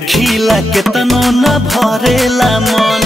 देखिला केतनो न भरेला मन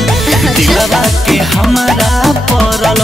दिलवा के हमरा परल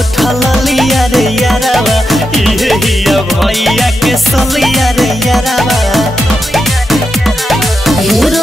उठलिया रे यारावा। इहे हिया भैया के सलिया रे यारावा।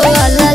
वाला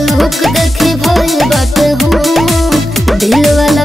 दिल वाला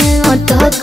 में अटक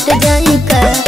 हट जाई का